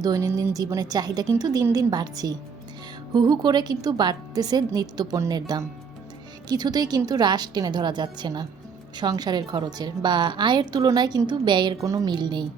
দৈনন্দিন জীবনের চাহিদা কিন্তু দিন দিন বাড়ছেই। হু হু করে কিন্তু বাড়তেছে নিত্য পণ্যের দাম। কিছুতেই কিন্তু হ্রাস টেনে ধরা যাচ্ছে না সংসারের খরচের বা আয়ের তুলনায় কিন্তু ব্যয়ের কোনো মিল নেই।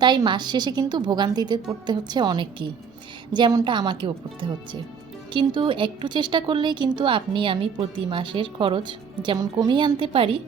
তাই মাস শেষে কিন্তু ভোগান্তিতে পড়তে হচ্ছে অনেককেই, যেমনটা আমাকেও পড়তে হচ্ছে। কিন্তু একটু চেষ্টা করলেই কিন্তু আপনি, আমি প্রতি মাসের খরচ যেমন কমিয়ে আনতে পারি,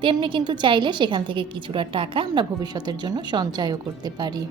তেমনি কিন্তু চাইলে সেখান থেকে কিছুটা টাকা আমরা ভবিষ্যতের জন্য সঞ্চয়ও করতে পারি।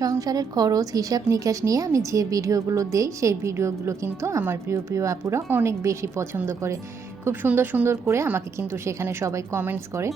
সংসারের খরচ, হিসাব নিকাশ নিয়ে আমি যে ভিডিওগুলো দেই, সেই ভিডিওগুলো কিন্তু আমার প্রিয় প্রিয় আপুরা অনেক বেশি পছন্দ করে। খুব সুন্দর সুন্দর করে আমাকে কিন্তু সেখানে সবাই কমেন্টস করে।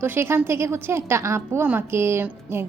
তো সেখান থেকে হচ্ছে একটা আপু আমাকে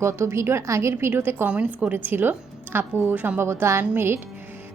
গত ভিডিওর আগের ভিডিওতে কমেন্টস করেছিল, আপু সম্ভবত আনমেরিড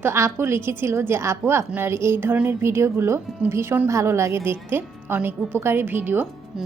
তো আপু লিখেছিল যে, আপু, আপনার এই ধরনের ভিডিওগুলো ভীষণ ভালো লাগে দেখতে, অনেক উপকারী ভিডিও।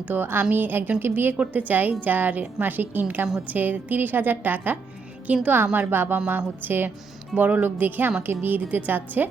তো আমি একজনকে বিয়ে করতে চাই, যার মাসিক ইনকাম হচ্ছে তিরিশ হাজার টাকা। কিন্তু আমার বাবা মা হচ্ছে বড় লোক দেখে আমাকে বিয়ে দিতে চাচ্ছে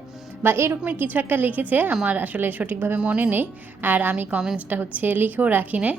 বা এরকমের কিছু একটা লিখেছে, আমার আসলে সঠিকভাবে মনে নেই। আর আমি কমেন্টসটা হচ্ছে লিখেও রাখি না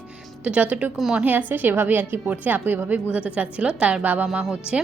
তো যতটুকু মনে আছে সেভাবেই আর কি পড়ছে। আপু এভাবেই বোঝাতে চাচ্ছিল। তার বাবা মা হচ্ছে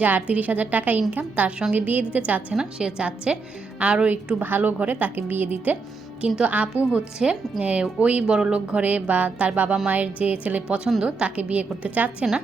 যার তিরিশ হাজার টাকা ইনকাম তার সঙ্গে বিয়ে দিতে চাচ্ছে না, সে চাচ্ছে আরও একটু ভালো ঘরে তাকে বিয়ে দিতে। কিন্তু আপু হচ্ছে ওই বড়লোক ঘরে বা তার বাবা মায়ের যে ছেলে পছন্দ তাকে বিয়ে করতে চাচ্ছে না।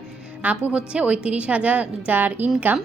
আপু হচ্ছে ওই তিরিশ হাজার যার ইনকাম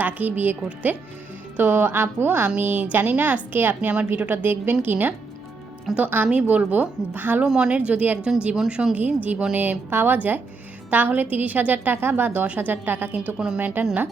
তাকেই বিয়ে করতে। তো আপু, আমি জানি না আজকে আপনি আমার ভিডিওটা দেখবেন কি না তো আমি বলব, ভালো মনের যদি একজন জীবনসঙ্গী জীবনে পাওয়া যায়, তাহলে তিরিশ হাজার টাকা বা দশ হাজার টাকা কিন্তু কোনো ম্যাটার না।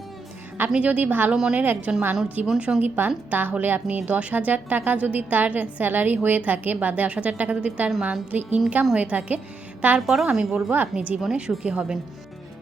আপনি যদি ভালো মনের একজন মানুষ জীবনসঙ্গী পান, তাহলে আপনি দশ হাজার টাকা যদি তার স্যালারি হয়ে থাকে বা দশ হাজার টাকা যদি তার মান্থলি ইনকাম হয়ে থাকে, তারপরও আমি বলব আপনি জীবনে সুখী হবেন।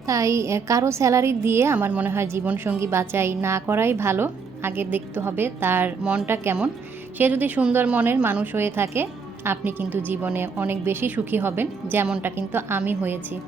তাই কারও স্যালারি দিয়ে আমার মনে হয় জীবনসঙ্গী বাঁচাই না করাই ভালো। আগে দেখতে হবে, তার মনটা কেমন? সে যদি সুন্দর মনের মানুষ হয়ে থাকে আপনি কিন্তু জীবনে অনেক বেশি সুখী হবেন, যেমনটা কিন্তু আমি হয়েছি।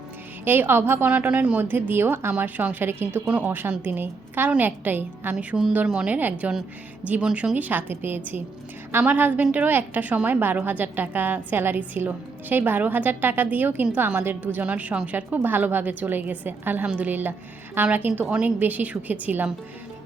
এই অভাব অনাটনের মধ্যে দিয়েও আমার সংসারে কিন্তু কোনো অশান্তি নেই। কারণ একটাই, আমি সুন্দর মনের একজন জীবনসঙ্গী সাথে পেয়েছি। আমার হাজব্যান্ডেরও একটা সময় বারো হাজার টাকা স্যালারি ছিল। সেই বারো হাজার টাকা দিয়েও কিন্তু আমাদের দুজনের সংসার খুব ভালোভাবে চলে গেছে, আলহামদুলিল্লাহ। আমরা কিন্তু অনেক বেশি সুখে ছিলাম।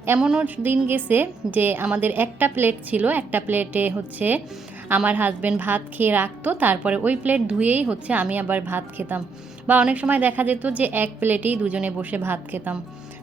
এমনও দিন গেছে যে আমাদের একটা প্লেট ছিল, একটা প্লেটে হচ্ছে আমার হাজব্যান্ড ভাত খেয়ে রাখতো, তারপরে ওই প্লেট ধুয়েই হচ্ছে আমি আবার ভাত খেতাম। বা অনেক সময় দেখা যেত যে এক প্লেটেই দুজনে বসে ভাত খেতাম।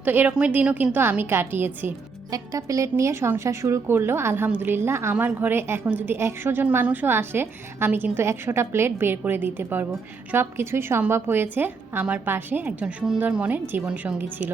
তো এরকমের দিনও কিন্তু আমি কাটিয়েছি। একটা প্লেট নিয়ে সংসার শুরু করল, আলহামদুলিল্লাহ আমার ঘরে এখন যদি একশো জন মানুষও আসে, আমি কিন্তু একশোটা প্লেট বের করে দিতে পারব। সব কিছুই সম্ভব হয়েছে। আমার পাশে একজন সুন্দর মনের জীবনসঙ্গী ছিল।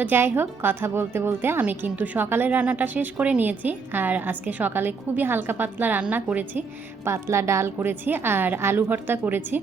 তো যাই হোক, কথা বলতে বলতে আমি কিন্তু সকালের রান্নাটা শেষ করে নিয়েছি। আর আজকে সকালে খুবই হালকা পাতলা রান্না করেছি। পাতলা ডাল করেছি আর আলু ভর্তা করেছি।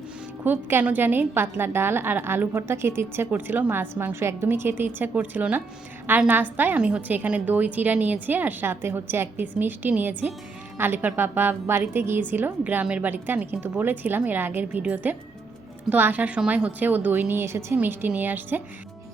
খুব কেন জানি পাতলা ডাল আর আলু ভর্তা খেতে ইচ্ছা করছিল, মাছ মাংস একদমই খেতে ইচ্ছা করছিল না। আর নাস্তায় আমি হচ্ছে এখানে দই চিরা নিয়েছি আর সাথে হচ্ছে এক পিস মিষ্টি নিয়েছি। আলিফার পাপা বাড়িতে গিয়েছিল, গ্রামের বাড়িতে, আমি কিন্তু বলেছিলাম এর আগের ভিডিওতে। তো আসার সময় হচ্ছে ও দই নিয়ে এসেছে, মিষ্টি নিয়ে আসছে।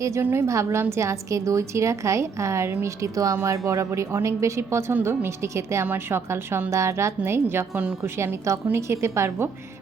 এজন্যই ভাবলাম যে আজকে দই চিরা খাই, আর মিষ্টি তো আমার বরাবরই অনেক বেশি পছন্দ। মিষ্টি খেতে আমার সকাল, সন্ধ্যা আর রাত নেই। যখন খুশি আমি তখনই খেতে পারব।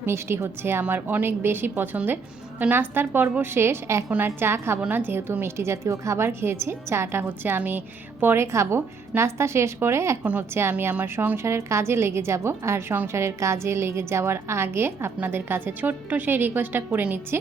মিষ্টি হচ্ছে আমার অনেক বেশি পছন্দের। তো নাস্তার পর্ব শেষ। এখন আর চা খাব না, যেহেতু মিষ্টি জাতীয় খাবার খেয়েছি। চাটা হচ্ছে আমি পরে খাব। নাস্তা শেষ করে এখন হচ্ছে আমি আমার সংসারের কাজে লেগে যাব। আর সংসারের কাজে লেগে যাওয়ার আগে আপনাদের কাছে ছোট্ট সেই রিকোয়েস্টটা করে নিচ্ছি।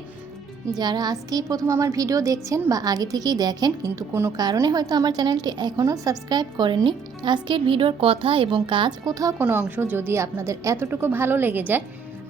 যারা আজকেই প্রথম আমার ভিডিও দেখছেন বা আগে থেকেই দেখেন, কিন্তু কোনো কারণে হয়তো আমার চ্যানেলটি এখনও সাবস্ক্রাইব করেননি, আজকের ভিডিওর কথা এবং কাজ কোথাও কোনো অংশ যদি আপনাদের এতটুকু ভালো লেগে যায়,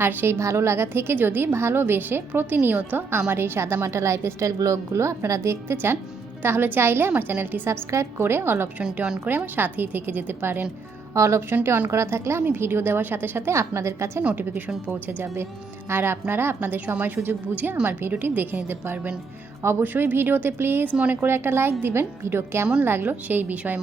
আর সেই ভালো লাগা থেকে যদি ভালোবেসে প্রতিনিয়ত আমার এই সাদামাটা লাইফস্টাইল ব্লগগুলো আপনারা দেখতে চান, তাহলে চাইলে আমার চ্যানেলটি সাবস্ক্রাইব করে অল অপশনটি অন করে আমার সাথেই থেকে যেতে পারেন। অল অপশনটি অন করা থাকলে আমি ভিডিও দেওয়ার সাথে সাথে আপনাদের কাছে নোটিফিকেশন পৌঁছে যাবে। আর আপনারা আপনাদের সময় সুযোগ বুঝে আমার ভিডিওটি দেখে নিতে পারবেন। অবশ্যই ভিডিওতে প্লিজ মনে করে একটা লাইক দিবেন। ভিডিও কেমন লাগল সেই বিষয়ে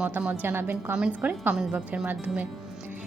মতামত জানাবেন কমেন্টস করে কমেন্ট বক্সের মাধ্যমে।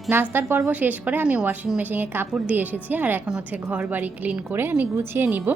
নাস্তার পর্ব শেষ করে আমি ওয়াশিং মেশিনে কাপড় দিয়ে এসেছি আর এখন হচ্ছে ঘর বাড়ি ক্লিন করে আমি গুছিয়ে নিব।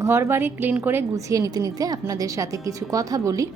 ঘর বাড়ি ক্লিন করে গুছিয়ে নিতে নিতে আপনাদের সাথে কিছু কথা বলি।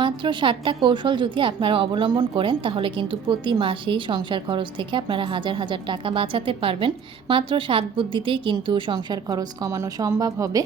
মাত্র সাতটা কৌশল যদি আপনারা অবলম্বন করেন, তাহলে কিন্তু প্রতি মাসেই সংসার খরচ থেকে আপনারা হাজার হাজার টাকা বাঁচাতে পারবেন। মাত্র সাত বুদ্ধিতেই কিন্তু সংসার খরচ কমানো সম্ভব হবে।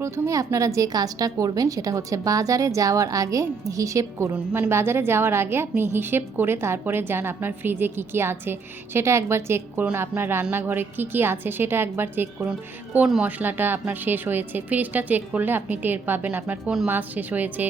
প্রথমে আপনারা যে কাজটা করবেন সেটা হচ্ছে বাজারে যাওয়ার আগে হিসেব করুন। মানে বাজারে যাওয়ার আগে আপনি হিসেব করে তারপরে যান আপনার ফ্রিজে কি কি আছে, সেটা একবার চেক করুন, আপনার রান্নাঘরে কি কি আছে সেটা একবার চেক করুন। কোন মশলাটা আপনার শেষ হয়েছে ফ্রিজটা চেক করলে আপনি টের পাবেন আপনার কোন মাছ শেষ হয়েছে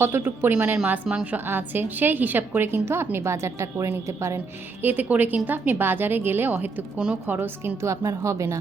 কতটুকু পরিমাণের মাছ মাংস আছে, সেই হিসাব করে কিন্তু আপনি বাজারটা করে নিতে পারেন। এতে করে কিন্তু আপনি বাজারে গেলে অহেতুক কোনো খরচ কিন্তু আপনার হবে না।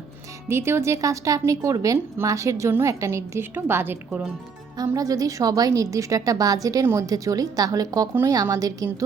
দ্বিতীয় যে কাজটা আপনি করবেন, মাসের জন্য একটা নির্দিষ্ট বাজেট করুন। আমরা যদি সবাই নির্দিষ্ট একটা বাজেটের মধ্যে চলি, তাহলে কখনোই আমাদের কিন্তু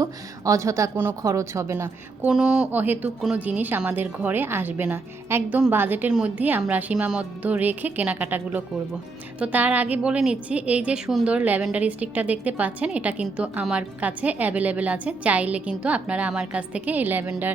অযথা কোনো খরচ হবে না। কোনো অহেতুক কোনো জিনিস আমাদের ঘরে আসবে না। একদম বাজেটের মধ্যেই আমরা সীমাবদ্ধ রেখে কেনাকাটাগুলো করব। তো তার আগে বলে নিচ্ছি, এই যে সুন্দর ল্যাভেন্ডার স্টিকটা দেখতে পাচ্ছেন, এটা কিন্তু আমার কাছে অ্যাভেলেবেল আছে। চাইলে কিন্তু আপনারা আমার কাছ থেকে এই ল্যাভেন্ডার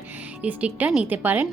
স্টিকটা নিতে পারেন।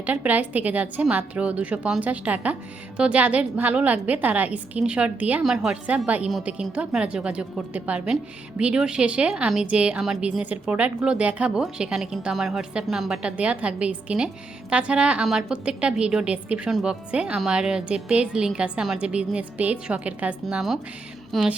এটার প্রাইস থেকে যাচ্ছে মাত্র দুশো টাকা। তো যাদের ভালো লাগবে, তারা স্ক্রিনশট দিয়ে আমার হোয়াটসঅ্যাপ বা ইমোতে কিন্তু আপনারা যোগাযোগ করতে পারবেন। ভিডিওর শেষে আমি যে আমার বিজনেসের প্রোডাক্টগুলো দেখাবো, সেখানে কিন্তু আমার হোয়াটসঅ্যাপ নাম্বারটা দেওয়া থাকবে স্ক্রিনে। তাছাড়া আমার প্রত্যেকটা ভিডিও ডেসক্রিপশন বক্সে আমার যে পেজ লিংক আছে, আমার যে বিজনেস পেজ শখের কাজ নামক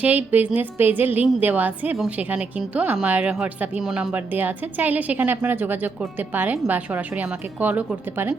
সেই বিজনেস পেজের লিংক দেওয়া আছে এবং সেখানে কিন্তু আমার হোয়াটসঅ্যাপ, ইমো নাম্বার দেওয়া আছে। চাইলে সেখানে আপনারা যোগাযোগ করতে পারেন বা সরাসরি আমাকে কলও করতে পারেন।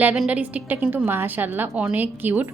ল্যাভেন্ডার স্টিকটা কিন্তু মাশাল্লাহ অনেক কিউট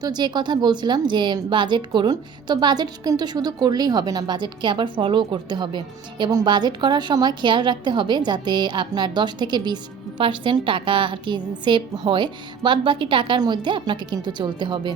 তো যে কথা বলছিলাম যে বাজেট করুন, তো বাজেট কিন্তু শুধু করলেই হবে না বাজেটকে আবার ফলো করতে হবে। এবং বাজেট করার সময় খেয়াল রাখতে হবে যাতে আপনার দশ থেকে বিশ পার্সেন্ট টাকা আর কি সেভ হয় বাদ বাকি টাকার মধ্যে আপনাকে কিন্তু চলতে হবে।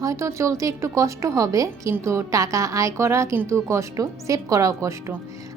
হয়তো চলতে একটু কষ্ট হবে, কিন্তু টাকা আয় করা কিন্তু কষ্ট সেভ করাও কষ্ট।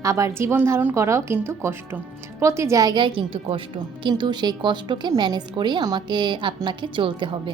আবার জীবন ধারণ করাও কিন্তু কষ্ট। প্রতি জায়গায় কিন্তু কষ্ট। কিন্তু সেই কষ্টকে ম্যানেজ করেই আমাকে, আপনাকে চলতে হবে।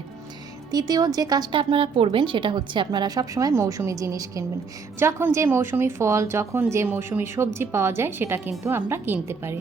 তৃতীয় যে কাজটা আপনারা করবেন সেটা হচ্ছে আপনারা সবসময় মৌসুমি জিনিস কিনবেন। যখন যে মৌসুমি ফল, যখন যে মৌসুমি সবজি পাওয়া যায় সেটা কিন্তু আমরা কিনতে পারি।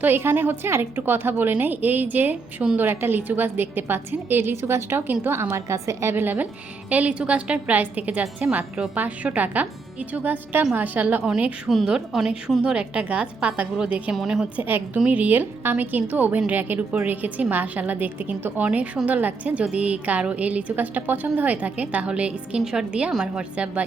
তো এখানে হচ্ছে আরেকটু কথা বলে নেই, এই যে সুন্দর একটা লিচু গাছ দেখতে পাচ্ছেন, এই লিচু গাছটাও কিন্তু আমার কাছে অ্যাভেলেবেল এই লিচু গাছটার প্রাইস থেকে যাচ্ছে মাত্র পাঁচশো টাকা। লিচু গাছটা মাশাল্লাহ অনেক সুন্দর অনেক সুন্দর একটা গাছ। পাতাগুলো দেখে মনে হচ্ছে একদমই রিয়েল আমি কিন্তু ওভেন র্যাকের উপর রেখেছি মাশাল্লাহ দেখতে কিন্তু অনেক সুন্দর লাগছে। যদি কারও এই লিচু গাছটা পছন্দ হয়ে থাকে, তাহলে স্ক্রিনশট দিয়ে আমার হোয়াটসঅ্যাপ বা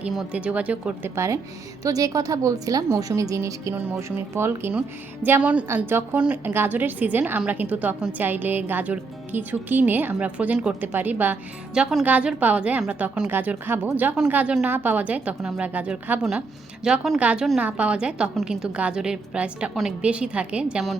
ইমধ্যে যোগাযোগ করতে পারেন। তো যে কথা বলছিলাম, মৌসুমি জিনিস কিনুন, মৌসুমি ফল কিনুন। যেমন যখন গাজরের সিজন আমরা কিন্তু তখন চাইলে গাজর কিছু কিনে আমরা ফ্রোজেন করতে পারি বা যখন গাজর পাওয়া যায়, আমরা তখন গাজর খাব। যখন গাজর না পাওয়া যায়, তখন আমরা গাজর খাব না। যখন গাজর না পাওয়া যায়, তখন কিন্তু গাজরের প্রাইসটা অনেক বেশি থাকে। যেমন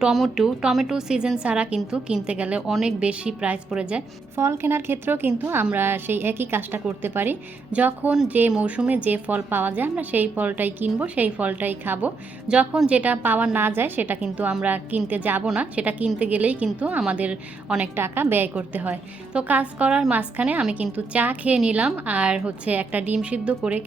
টমেটো টমেটো সিজন ছাড়া কিন্তু কিনতে গেলে অনেক বেশি প্রাইস পড়ে যায়। ফল কেনার ক্ষেত্রেও কিন্তু আমরা সেই একই কাজটা করতে পারি। যখন যে মৌসুমে যে ফল পাওয়া যায়, আমরা সেই ফলটাই কিনবো, সেই ফলটাই খাব। যখন যেটা পাওয়া না যায়, সেটা কিন্তু আমরা কিনতে যাব না। সেটা কিনতে গেলেই কিন্তু আমাদের অনেক টাকা ব্যয় করতে হয়। তো কাজ করার মাঝখানে আমি কিন্তু চা খেয়ে নিলাম। আর হচ্ছে একটা ডিম সিদ্ধ করে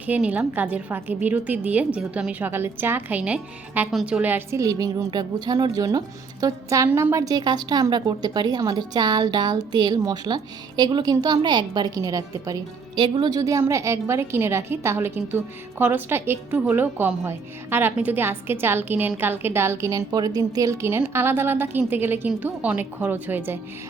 খেয়ে নিলাম। কাজের ফাঁকে বিরতি দিয়ে, যেহেতু আমি সকালে চা খাই নাই, এখন চলে আসছি লিভিং রুমটা গুছানোর জন্য। তো চার নাম্বার যে কাজটা আমরা করতে পারি, আমাদের চাল, ডাল, তেল, মশলা, এগুলো কিন্তু আমরা একবারে কিনে রাখতে পারি। এগুলো যদি আমরা একবারে কিনে রাখি, তাহলে কিন্তু খরচটা একটু হলেও কম হয়। আর আপনি যদি আজকে চাল কিনেন, কালকে ডাল কিনেন, পরের দিন তেল কিনেন, আলাদা আলাদা কিনতে গেলে কিন্তু অনেক খরচ হয়ে যায়।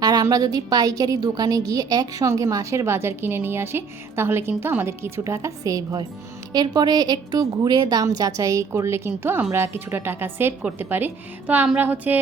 আর আমরা যদি পাইকারি দোকানে গিয়ে একসঙ্গে মাসের বাজার কিনে নিয়ে আসি, তাহলে কিন্তু আমাদের কিছু টাকা সেভ হয়। এরপরে একটু ঘুরে দাম যাচাই করলে কিন্তু আমরা কিছুটা টাকা সেভ করতে পারি। তো আমরা হচ্ছে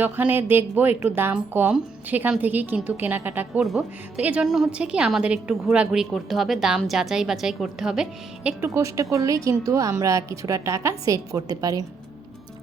যখানে দেখব একটু দাম কম, সেখান থেকেই কিন্তু কেনাকাটা করব। তো এজন্য হচ্ছে কি, আমাদের একটু ঘোরাঘুরি করতে হবে, দাম যাচাই বাছাই করতে হবে। একটু কষ্ট করলেই কিন্তু আমরা কিছুটা টাকা সেভ করতে পারি।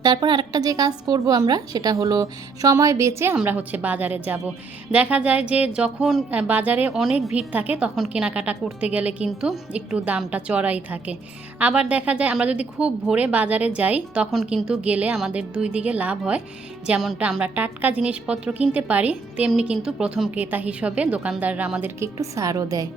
তারপর আরেকটা যে কাজ করব আমরা, সেটা হলো সময় বেঁচে আমরা হচ্ছে বাজারে যাব। দেখা যায় যে যখন বাজারে অনেক ভিড় থাকে, তখন কেনাকাটা করতে গেলে কিন্তু একটু দামটা চড়াই থাকে। আবার দেখা যায় আমরা যদি খুব ভোরে বাজারে যাই, তখন কিন্তু গেলে আমাদের দুই দিকে লাভ হয়। যেমনটা আমরা টাটকা জিনিসপত্র কিনতে পারি, তেমনি কিন্তু প্রথম ক্রেতা হিসেবে দোকানদাররা আমাদেরকে একটু ছাড়ও দেয়।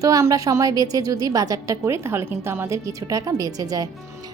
তো আমরা সময় বেঁচে যদি বাজারটা করি, তাহলে কিন্তু আমাদের কিছু টাকা বেঁচে যায়।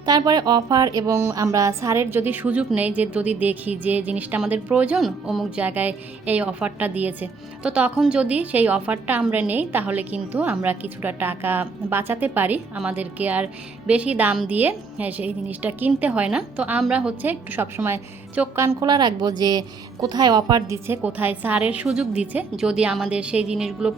তারপরে অফার এবং আমরা ছাড়ের যদি সুযোগ নেই যে যদি দেখি যে জিনিসটা আমাদের প্রয়োজন অমুক জায়গায় এই অফারটা দিয়েছে। তো তখন যদি সেই অফারটা আমরা নেই তাহলে কিন্তু আমরা কিছুটা টাকা বাঁচাতে পারি। আমাদেরকে আর বেশি দাম দিয়ে হ্যাঁ, সেই জিনিসটা কিনতে হয় না। তো আমরা হচ্ছে একটু সবসময় চোখ কান খোলা রাখব যে কোথায় অফার দিচ্ছে কোথায় ছাড়ের সুযোগ দিচ্ছে। যদি আমাদের সেই জিনিসগুলো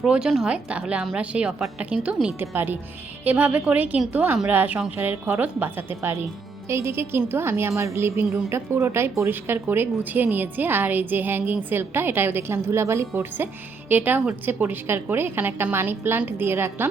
প্রয়োজন হয় তাহলে আমরা সেই অফারটা কিন্তু নিতে পারি। এভাবে করেই কিন্তু আমরা সংসারের খরচ বাঁচাতে পারি। এইদিকে কিন্তু আমি আমার লিভিং রুমটা পুরোটাই পরিষ্কার করে গুছিয়ে নিয়েছি। আর এই যে হ্যাঙ্গিং সেলফটা এটাও দেখলাম ধুলাবালি পড়ছে। এটাও হচ্ছে পরিষ্কার করে এখানে একটা মানি প্লান্ট দিয়ে রাখলাম।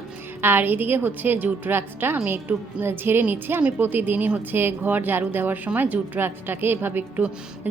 আর এদিকে হচ্ছে জুট রাক্সটা আমি একটু ঝেড়ে নিচ্ছি। আমি প্রতিদিনই হচ্ছে ঘর ঝাড়ু দেওয়ার সময় জুট রাক্সটাকে এভাবে একটু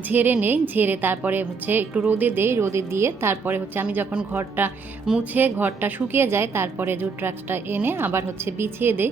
ঝেড়ে নেই। ঝেড়ে তারপরে হচ্ছে একটু রোদে দেই, রোদে দিয়ে তারপরে হচ্ছে আমি যখন ঘরটা মুছে, ঘরটা শুকিয়ে যায়, তারপরে জুট রাক্সটা এনে আবার হচ্ছে বিছিয়ে দেই।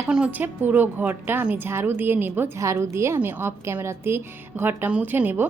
এখন হচ্ছে পুরো ঘরটা আমি ঝাড়ু দিয়ে নিব। ঝাড়ু দিয়ে আমি অফ ক্যামেরাতেই ঘরটা মুছে নেব।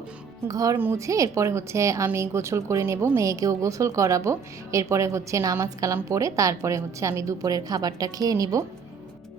ঘর মুছে এরপরে হচ্ছে আমি গোসল করে নেব, মেয়েকেও গোসল করাবো। এরপরে হচ্ছে নামাজ কালাম পড়ে তারপরে হচ্ছে আমি দুপুরের খাবারটা খেয়ে নিব।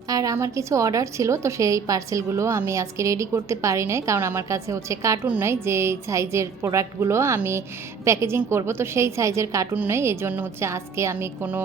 আর আমার কিছু অর্ডার ছিল, তো সেই পার্সেলগুলো আমি আজকে রেডি করতে পারি নাই, কারণ আমার কাছে হচ্ছে কার্টুন নাই, যে সাইজের প্রোডাক্টগুলো আমি প্যাকেজিং করব, তো সেই সাইজের কার্টুন নেই। এই জন্য হচ্ছে আজকে আমি কোনো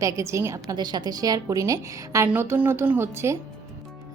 প্যাকেজিং আপনাদের সাথে শেয়ার করি না আর নতুন নতুন হচ্ছে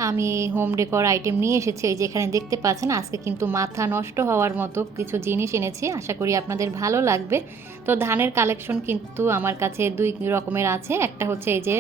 আমি হোম ডেকর আইটেম নিয়ে এসেছি, এই যে এখানে দেখতে পাচ্ছেন, আজকে কিন্তু মাথা নষ্ট হওয়ার মতো কিছু জিনিস এনেছি, আশা করি আপনাদের ভালো লাগবে। তো ধানের কালেকশন কিন্তু আমার কাছে দুই রকমের আছে, একটা হচ্ছে এই যে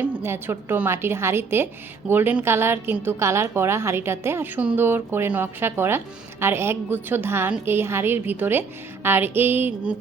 ছোট্ট মাটির হাঁড়িতে গোল্ডেন কালার কিন্তু কালার করা হাঁড়িটাতে আর সুন্দর করে নকশা করা, আর এক গুচ্ছ ধান এই হাঁড়ির ভিতরে, আর এই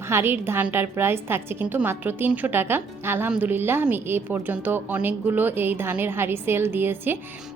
হাঁড়ির ধানটার প্রাইস থাকছে কিন্তু মাত্র তিনশো টাকা। আলহামদুলিল্লাহ, আমি এ পর্যন্ত অনেকগুলো এই ধানের হাঁড়ি সেল দিয়েছি।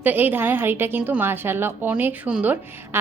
তো এই ধানের হাঁড়িটা কিন্তু মাশাল্লাহ অনেক সুন্দর।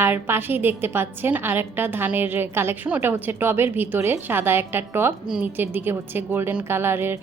আর পাশেই দেখতে পাচ্ছেন আর একটা ধানের কালেকশন, ওটা হচ্ছে টবের ভিতরে, সাদা একটা টব, নিচের দিকে হচ্ছে গোল্ডেন কালারের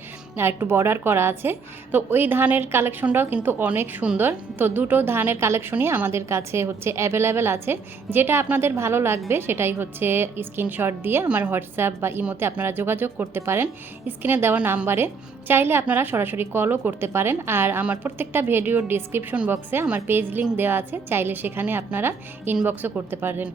একটু বর্ডার করা আছে। তো ওই ধানের কালেকশনটাও কিন্তু অনেক সুন্দর। তো দুটো ধানের কালেকশনই আমাদের কাছে হচ্ছে অ্যাভেলেবেল আছে। যেটা আপনাদের ভালো লাগবে সেটাই হচ্ছে স্ক্রিনশট দিয়ে আমার হোয়াটসঅ্যাপ বা ইমোতে আপনারা যোগাযোগ করতে পারেন। স্ক্রিনে দেওয়া নাম্বারে চাইলে আপনারা সরাসরি কলও করতে পারেন। আর আমার প্রত্যেকটা ভিডিওর ডিসক্রিপশন বক্সে আমার পেজ লিঙ্ক দেওয়া আছে, চাইলে সেখানে আপনারা ইনবক্সও করতে পারেন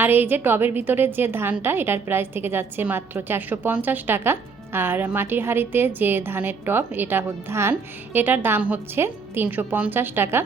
আর এই যে টবের ভিতরে যে ধানটা, এটার প্রাইস থেকে যাচ্ছে মাত্র চারশো পঞ্চাশ টাকা। আর মাটির হাঁড়িতে যে ধানের টব, এটা ধান, এটার দাম হচ্ছে তিনশো পঞ্চাশ টাকা।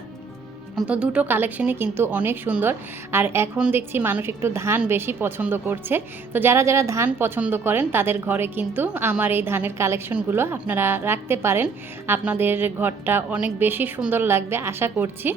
তো দুটো কালেকশনই কিন্তু অনেক সুন্দর। আর এখন দেখছি মানুষ একটু ধান বেশি পছন্দ করছে। তো যারা যারা ধান পছন্দ করেন, তাদের ঘরে কিন্তু আমার এই ধানের কালেকশনগুলো আপনারা রাখতে পারেন। আপনাদের ঘরটা অনেক বেশি সুন্দর লাগবে, আশা করছি।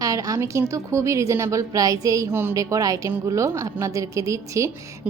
আর আমি কিন্তু খুবই রিজনেবল প্রাইসে এই হোম ডেকোর আইটেমগুলো আপনাদেরকে দিচ্ছি।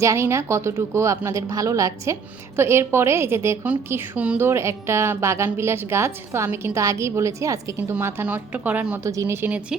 জানি না কতটুকু আপনাদের ভালো লাগছে। তো এরপরে এই যে দেখুন কি সুন্দর একটা বাগান বিলাস গাছ। তো আমি কিন্তু আগেই বলেছি, আজকে কিন্তু মাথা নষ্ট করার মতো জিনিস এনেছি।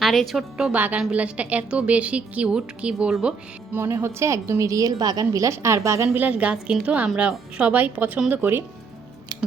আর এই ছোট্ট বাগান বিলাসটা এত বেশি কিউট কি বলব? মনে হচ্ছে একদমই রিয়েল বাগান বিলাস। আর বাগান বিলাস গাছ কিন্তু আমরা সবাই পছন্দ করি।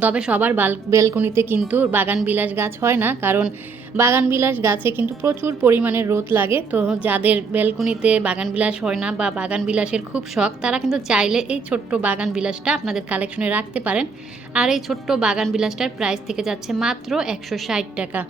তবে সবার বাল বেলকনিতে কিন্তু বাগান বিলাস গাছ হয় না, কারণ বাগান বিলাস গাছে কিন্তু প্রচুর পরিমাণে রোদ লাগে। তো যাদের বেলকনিতে বাগান বিলাস হয় না বা বাগান বিলাসের খুব শখ, তারা কিন্তু চাইলে এই ছোট্ট বাগান বিলাসটা আপনাদের কালেকশনে রাখতে পারেন। আর এই ছোট্ট বাগান বিলাসটার প্রাইস থেকে যাচ্ছে মাত্র একশো ষাট টাকা।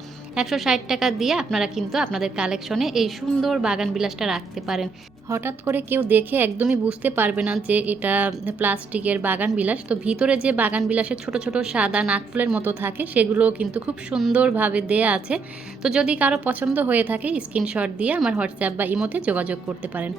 একশো ষাট টাকা দিয়ে আপনারা কিন্তু আপনাদের কালেকশনে এই সুন্দর বাগান বিলাসটা রাখতে পারেন। হঠাৎ করে কেউ দেখে একদমই বুঝতে পারবে না যে এটা প্লাস্টিকের বাগান বিলাস তো ভিতরে যে বাগান বিলাসের ছোট ছোট সাদা নাকফুলের মতো থাকে সেগুলো কিন্তু খুব সুন্দরভাবে দেয়া আছে। তো যদি কারও পছন্দ হয়ে থাকে, স্ক্রিনশট দিয়ে আমার হোয়াটসঅ্যাপ বা ইমোতে যোগাযোগ করতে পারেন।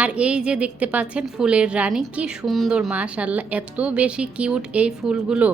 আর এই যে দেখতে পাচ্ছেন ফুলের রানী, কি সুন্দর মাশাল্লাহ এত বেশি কিউট এই ফুলগুলো।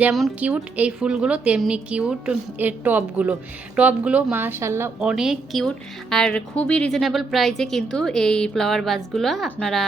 যেমন কিউট এই ফুলগুলো, তেমনি কিউট এর টবগুলো টবগুলো মাশাল্লাহ অনেক কিউট। আর খুবই রিজনেবল প্রাইসে কিন্তু এই ফ্লাওয়ার বাসগুলো আপনারা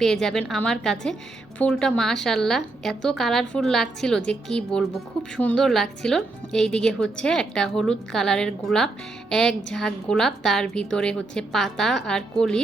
পেয়ে যাবেন আমার কাছে। ফুলটা মাশাল্লাহ এত কালারফুল লাগছিল যে কি বলব, খুব সুন্দর লাগছিল। এই দিকে হচ্ছে একটা হলুদ কালারের গোলাপ, এক ঝাঁক গোলাপ, তার ভিতরে হচ্ছে পাতা আর কলি।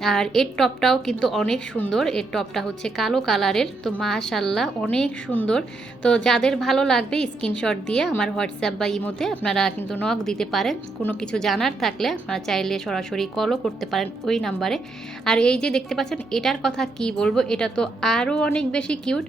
আর এর টপটাও কিন্তু অনেক সুন্দর। এর টপটা হচ্ছে কালো কালারের। তো মাশাল্লাহ অনেক সুন্দর। তো যাদের ভালো লাগবে, স্ক্রিনশট দিয়ে আমার হোয়াটসঅ্যাপ বা ইমোতে আপনারা কিন্তু নখ দিতে পারেন। কোনো কিছু জানার থাকলে আপনারা চাইলে সরাসরি কলও করতে পারেন ওই নাম্বারে। আর এই যে দেখতে পাচ্ছেন, এটার কথা কি বলব? এটা তো আরও অনেক বেশি কিউট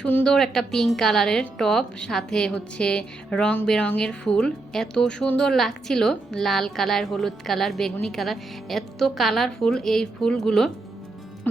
সুন্দর একটা পিঙ্ক কালারের টপ সাথে হচ্ছে রং বেরঙের ফুল। এত সুন্দর লাগছিল, লাল কালার হলুদ কালার বেগুনি কালার এত কালারফুল এই ফুলগুলো।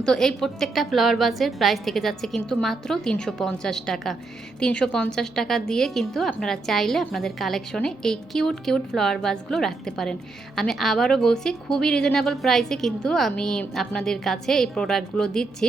তো এই প্রত্যেকটা ফ্লাওয়ার বাসের প্রাইস থেকে যাচ্ছে কিন্তু মাত্র তিনশো পঞ্চাশ টাকা। তিনশো পঞ্চাশ টাকা দিয়ে কিন্তু আপনারা চাইলে আপনাদের কালেকশনে এই কিউট কিউট ফ্লাওয়ার বাসগুলো রাখতে পারেন। আমি আবারও বলছি, খুবই রিজনেবল প্রাইসে কিন্তু আমি আপনাদের কাছে এই প্রোডাক্টগুলো দিচ্ছি।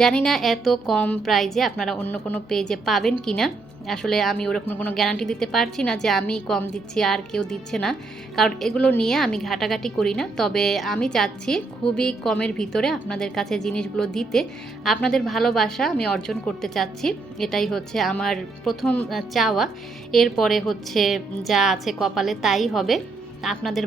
জানি না এত কম প্রাইজে আপনারা অন্য কোনো পেজে পাবেন কি না আসলে আমি ওরকম কোনো গ্যারান্টি দিতে পারছি না যে আমি কম দিচ্ছি আর কেউ দিচ্ছে না। কারণ এগুলো নিয়ে আমি ঘাটাঘাটি করি না। তবে আমি চাচ্ছি খুবই কমের ভিতরে আপনাদের কাছে জিনিসগুলো দিতে। আপনাদের ভালোবাসা আমি অর্জন করতে চাচ্ছি। এটাই হচ্ছে আমার প্রথম চাওয়া। এরপরে হচ্ছে যা আছে কপালে তাই হবে। আপনাদের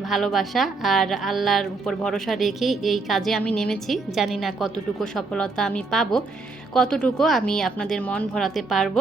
ভালোবাসা আর আল্লাহর উপর ভরসা রেখেই এই কাজে আমি নেমেছি। জানি না কতটুকু সফলতা আমি পাবো, কতটুকু আমি আপনাদের মন ভরাতে পারব।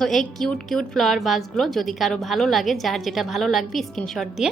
তো এই কিউট কিউট ফ্লাওয়ার বাসগুলো যদি কারও ভালো লাগে, যার যেটা ভালো লাগবে, স্ক্রিনশট দিয়ে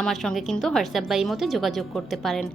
আমার সঙ্গে কিন্তু হোয়াটসঅ্যাপ বা ইমোতে যোগাযোগ করতে পারেন।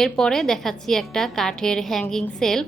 এরপরে দেখাচ্ছি একটা কাঠের হ্যাঙ্গিং সেলফ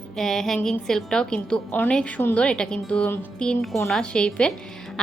হ্যাঙ্গিং সেলফটাও কিন্তু অনেক সুন্দর। এটা কিন্তু তিন কোনা শেপের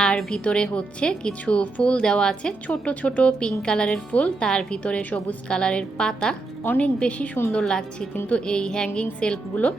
আর ভিতরে হচ্ছে কিছু ফুল দেওয়া আছে, ছোট ছোট পিঙ্ক কালারের ফুল, তার ভিতরে সবুজ কালারের পাতা। অনেক বেশি সুন্দর লাগছে কিন্তু এই হ্যাঙ্গিং সেলফগুলো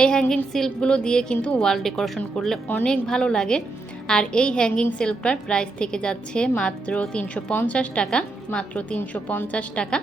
এই হ্যাঙ্গিং সেলফগুলো দিয়ে কিন্তু ওয়াল ডেকোরেশন করলে অনেক ভালো লাগে। আর এই হ্যাঙ্গিং সেলফটার প্রাইস থেকে যাচ্ছে মাত্র তিনশো পঞ্চাশ টাকা, মাত্র তিনশো পঞ্চাশ টাকা।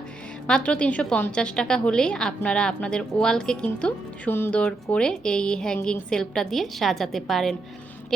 মাত্র তিনশো পঞ্চাশ টাকা হলেই আপনারা আপনাদের ওয়ালকে কিন্তু সুন্দর করে এই হ্যাঙ্গিং সেলফটা দিয়ে সাজাতে পারেন।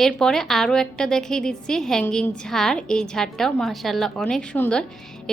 এরপরে আরও একটা দেখিয়ে দিচ্ছি হ্যাঙ্গিং ঝাড়। এই ঝাড়টাও মাশাল্লাহ অনেক সুন্দর।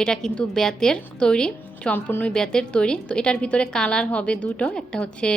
এটা কিন্তু ব্যাতের তৈরি, সম্পূর্ণই বেতের তৈরি। তো এটার ভিতরে কালার হবে দুটো, একটা হচ্ছে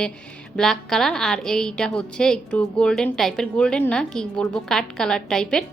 ব্ল্যাক কালার আর এইটা হচ্ছে একটু গোল্ডেন টাইপের। গোল্ডেন না, কি বলব কাট কালার টাইপের।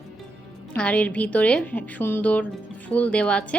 আর এর ভিতরে সুন্দর ফুল দেওয়া আছে।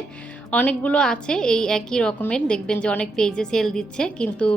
অনেকগুলো আছে, এই একই রকমের। দেখবেন যে অনেক পেজে সেল দিচ্ছে, কিন্তু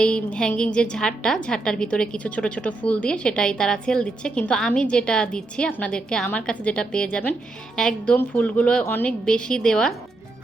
এই হ্যাঙ্গিং যে ঝাড়টা, ঝাড়টার ভিতরে কিছু ছোট ছোট ফুল দিয়ে সেটাই তারা সেল দিচ্ছে। কিন্তু আমি যেটা দিচ্ছি আপনাদেরকে, আমার কাছে যেটা পেয়ে যাবেন, একদম ফুলগুলো অনেক বেশি দেওয়া।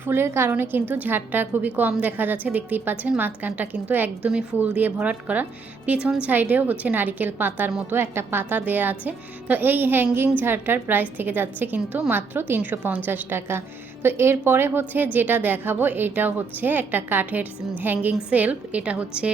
ফুলের কারণে কিন্তু ঝাড়টা খুবই কম দেখা যাচ্ছে, দেখতেই পাচ্ছেন মাঝখানটা কিন্তু একদমই ফুল দিয়ে ভরাট করা। পিছন সাইডেও হচ্ছে নারিকেল পাতার মতো একটা পাতা দেয়া আছে। তো এই হ্যাঙ্গিং ঝাড়টার প্রাইস থেকে যাচ্ছে কিন্তু মাত্র তিনশো পঞ্চাশ টাকা। তো এরপরে হচ্ছে যেটা দেখাবো, এটা হচ্ছে একটা কাঠের হ্যাঙ্গিং সেলফ এটা হচ্ছে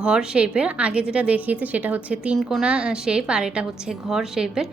ঘর শেপের আগে যেটা দেখিয়েছে সেটা হচ্ছে তিন কোনা শেপ আর এটা হচ্ছে ঘর শেপের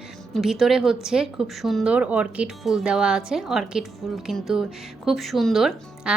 ভিতরে হচ্ছে খুব সুন্দর অর্কিড ফুল দেওয়া আছে। অর্কিড ফুল কিন্তু খুব সুন্দর।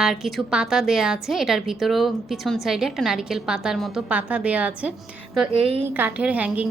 আর কিছু পাতা দেয়া আছে। এটার ভিতরেও পিছন সাইডে একটা নারিকেল পাতার মতো পাতা দেয়া আছে। তো এই কাঠের হ্যাঙ্গিং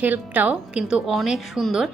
শেল্ফটাও কিন্তু অনেক সুন্দর।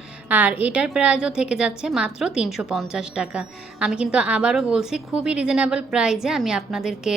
আর এটার প্রাইজও থেকে যাচ্ছে মাত্র তিনশো পঞ্চাশ টাকা। আমি কিন্তু আবারও বলছি, খুবই রিজনেবল প্রাইজে আমি আপনাদেরকে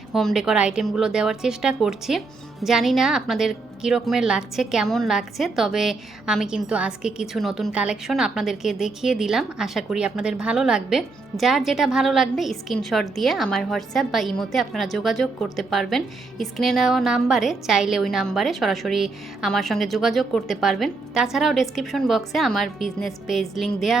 হোম ডেকর আইটেমগুলো দেওয়ার চেষ্টা করছি। জানি না আপনাদের কী রকমের লাগছে, কেমন লাগছে, তবে আমি কিন্তু আজকে কিছু নতুন কালেকশন আপনাদেরকে দেখিয়ে দিলাম। আশা করি আপনাদের ভালো লাগবে। যার যেটা ভালো লাগবে, স্ক্রিনশট দিয়ে আমার হোয়াটসঅ্যাপ বা ইমোতে আপনারা যোগাযোগ করতে পারবেন। স্ক্রিনে নেওয়া নাম্বারে, চাইলে ওই নাম্বারে সরাসরি আমার সঙ্গে যোগাযোগ করতে পারবেন। তাছাড়াও ডেসক্রিপশন বক্সে আমার বিজনেস পেজ লিঙ্ক দেওয়া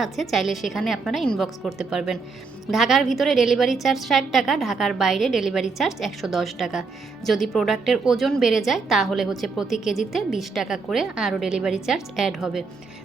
আছে, চাইলে সেখানে আপনারা ইনবক্স করতে পারবেন। ঢাকার ভিতরে ডেলিভারি চার্জ ষাট টাকা, ঢাকার বাইরে ডেলিভারি চার্জ একশো দশ টাকা। যদি প্রোডাক্টের ওজন বেড়ে যায়, তাহলে হচ্ছে প্রতি কেজিতে বিশ টাকা করে আরও ডেলিভারি চার্জ অ্যাড হবে।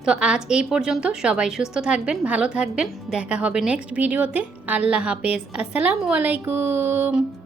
তো আজ এই পর্যন্ত, সবাই সুস্থ থাকবেন, ভালো থাকবেন। দেখা হবে নেক্সট ভিডিওতে। আল্লাহ হাফেজ। আসসালামু আলাইকুম।